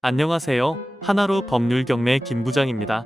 안녕하세요. 하나로 법률 경매 김부장입니다.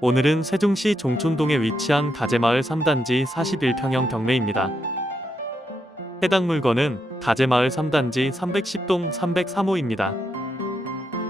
오늘은 세종시 종촌동에 위치한 가재마을 3단지 41평형 경매입니다. 해당 물건은 가재마을 3단지 310동 303호입니다.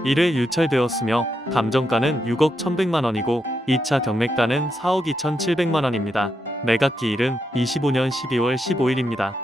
1회 유찰되었으며 감정가는 6억 1100만 원이고 2차 경매가는 4억 2700만 원입니다. 매각 기일은 25년 12월 15일입니다.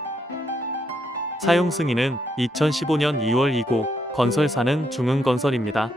사용 승인은 2015년 2월이고 건설사는 중흥건설입니다.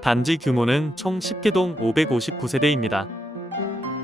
단지 규모는 총 10개동 559세대입니다.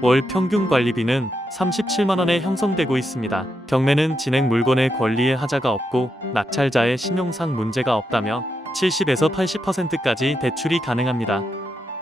월 평균 관리비는 37만원에 형성되고 있습니다. 경매는 진행 물건의 권리에 하자가 없고 낙찰자의 신용상 문제가 없다며 70에서 80%까지 대출이 가능합니다.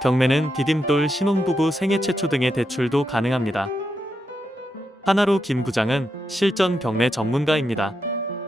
경매는 디딤돌 신혼부부 생애 최초 등의 대출도 가능합니다. 하나로 김 부장은 실전 경매 전문가입니다.